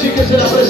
Así que se la presenta.